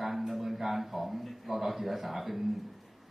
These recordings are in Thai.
การดำเนินการของรอดอจิตอาสาเป็น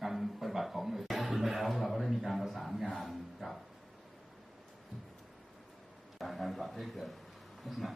การปฏิบัติของหน่วยถึงไปแล้วเราก็ได้มีการประสานงานกับการการปฏิบัติให้เกิดลักษณะ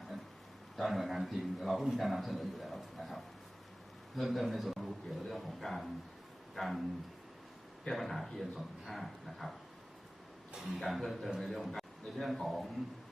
การหน่วยงานจริง เราก็มีการนำเสนออยู่แล้วนะครับ เพิ่มเติมในส่วนรู้เกี่ยวกับเรื่องของการการแก้ปัญหา PM 2.5นะครับ มีการเพิ่มเติมในเรื่องของในเรื่องของ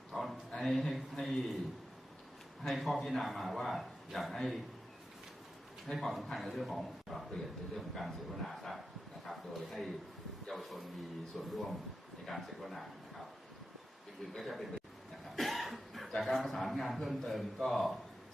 เขาให้ให้ให้ให้ข้อพิจารณามาว่าอยากให้ ให้ความสำคัญในเรื่องของปรับเปลี่ยนในเรื่องของการเสวนาซะนะครับ โดยให้เยาวชนมีส่วนร่วมในการเสวนานะครับอื่นๆก็จะเป็นนะครับ จากการประสานงานเพิ่มเติมก็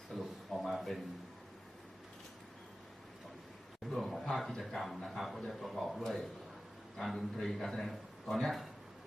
สรุปออกมาเป็นเรื่องของภาคกิจกรรมนะครับ ก็จะประกอบด้วยการดนตรีการแสดงตอนนี้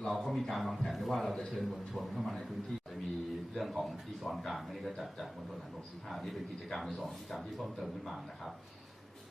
เราก็มีการวางแผนไว้ว่าเราจะเชิญมวลชนเข้ามาในพื้นที่จะมีเรื่องของพิธีกรกลางนี่ก็จัดจากมณฑลฐานบก15นี่เป็นกิจกรรมในสองกิจกรรมที่เพิ่มเติมขึ้นมานะครับ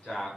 จาก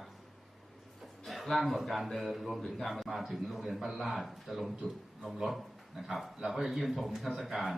ร่างกำหนดการเดินรวมถึงการมาถึงโรงเรียนบ้านลาดจะลงจุดลงรถนะครับเราก็จะเยี่ยมชมนิทรรศการ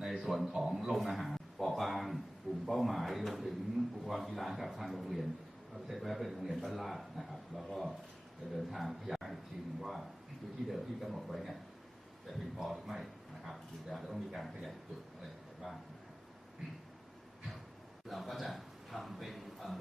ในส่วนของโรงอาหารปอบางกลุ่มเป้าหมายรวมถึงอุปกรณ์กีฬากับทางโรงเรียนเสร็จแล้วเป็นโรงเรียนบ้านลาดนะครับ แล้วก็จะเดินทางพยายาม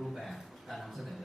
รูปแบบการนำเสนอ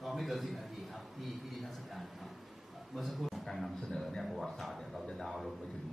ก็ไม่เกินสิบนาทีครับ ที่ที่นิทรรศการครับเอ่อเมื่อสักครู่ของการนำเสนอเนี่ยประวัติศาสตร์เนี่ยเราจะดาวน์ลงไปถึง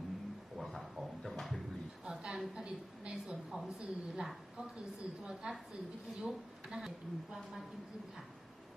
ประวัติศาสตร์ของจังหวัดเพชรบุรีเอ่อการผลิตในส่วนของสื่อหลักก็คือสื่อโทรทัศน์สื่อวิทยุนะคะเป็นกว้างมากยิ่งขึ้นค่ะ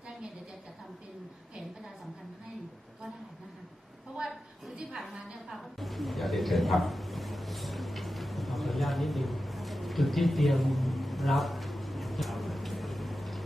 ถ้าเนี่ยเดี๋ยวจะจะทำเป็นแผนประชาสัมพันธ์ให้ก็ได้นะคะเพราะว่าคือที่ผ่านมาเนี่ยค่ะก็อย่าเรียนเชิญครับขออนุญาตนิดนึงจุดที่เตรียมรับ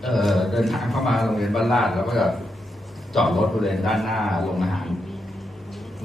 เอ่อเดินทางเข้ามาโรงเรียนบ้านลาดแล้วก็จอดรถบริเวณด้านหน้าโรงอาหาร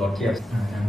รถเทียบอ่าทาง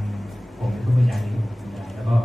ผมเป็นผู้บรรยายนี้ผมบรรยายแล้วก็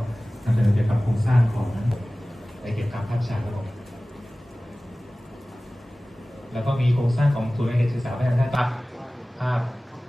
นำเสนอเกี่ยวกับโครงสร้างของในเกี่ยวกับภาพฉายระบบแล้วก็มีโครงสร้างของศูนย์การเรียนศึกษาพัฒนาด้านภาพภาพ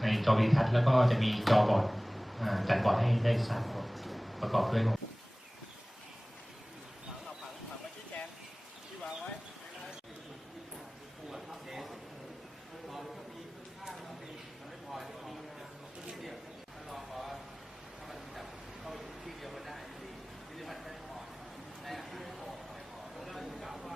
ในจอวิทัศน์แล้วก็จะมีจอบอร์ดอ่าจัดบอร์ดให้ได้ทราบประกอบด้วยเ